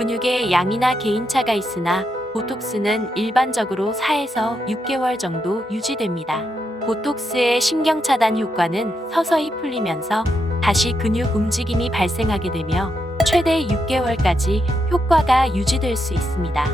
근육에 양이나 개인차가 있으나 보톡스는 일반적으로 4에서 6개월 정도 유지됩니다. 보톡스의 신경 차단 효과는 서서히 풀리면서 다시 근육 움직임이 발생하게 되며 최대 6개월까지 효과가 유지될 수 있습니다.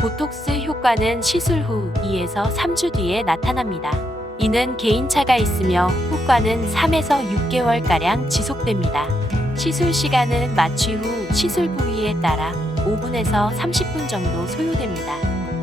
보톡스 효과는 시술 후 2에서 3주 뒤에 나타납니다. 이는 개인차가 있으며 효과는 3에서 6개월가량 지속됩니다. 시술 시간은 마취 후 시술 부위에 따라 5분에서 30분 정도 소요됩니다.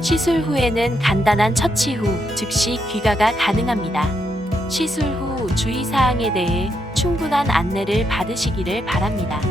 시술 후에는 간단한 처치 후 즉시 귀가가 가능합니다. 시술 후 주의사항에 대해 충분한 안내를 받으시기를 바랍니다.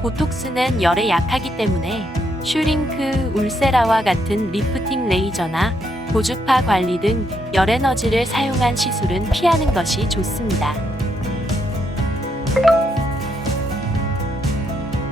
보톡스는 열에 약하기 때문에 슈링크, 울세라와 같은 리프팅 레이저나 고주파 관리 등 열 에너지를 사용한 시술은 피하는 것이 좋습니다.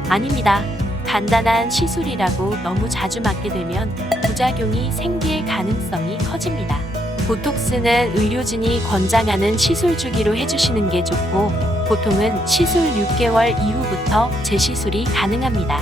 아닙니다. 간단한 시술이라고 너무 자주 맞게 되면 부작용이 생길 가능성이 커집니다. 보톡스는 의료진이 권장하는 시술 주기로 해주시는 게 좋고 보통은 시술 6개월 이후부터 재시술이 가능합니다.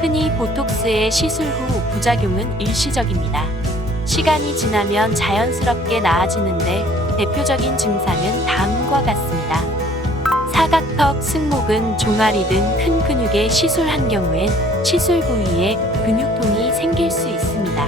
흔히 보톡스의 시술 후 부작용은 일시적입니다. 시간이 지나면 자연스럽게 나아지는데 대표적인 증상은 다음과 같습니다. 사각턱, 승모근, 종아리 등 큰 근육에 시술한 경우엔 시술 부위에 근육통이 생길 수 있습니다.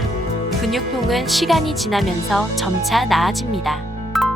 근육통은 시간이 지나면서 점차 나아집니다.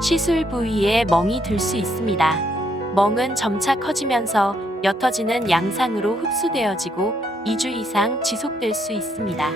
시술 부위에 멍이 들 수 있습니다. 멍은 점차 커지면서 옅어지는 양상으로 흡수되어지고 2주 이상 지속될 수 있습니다.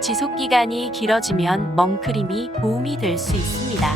지속 기간이 길어지면 멍크림이 도움이 될 수 있습니다.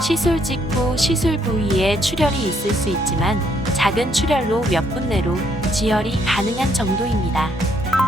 시술 직후 시술 부위에 출혈이 있을 수 있지만 작은 출혈로 몇 분 내로 지혈이 가능한 정도입니다.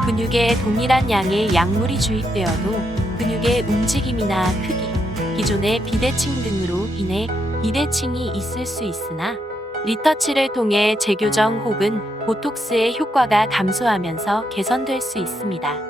근육에 동일한 양의 약물이 주입되어도 근육의 움직임이나 크기, 기존의 비대칭 등으로 인해 비대칭이 있을 수 있으나 리터치를 통해 재교정 혹은 보톡스의 효과가 감소하면서 개선될 수 있습니다.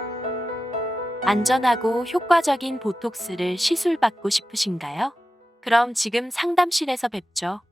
안전하고 효과적인 보톡스를 시술받고 싶으신가요? 그럼 지금 상담실에서 뵙죠.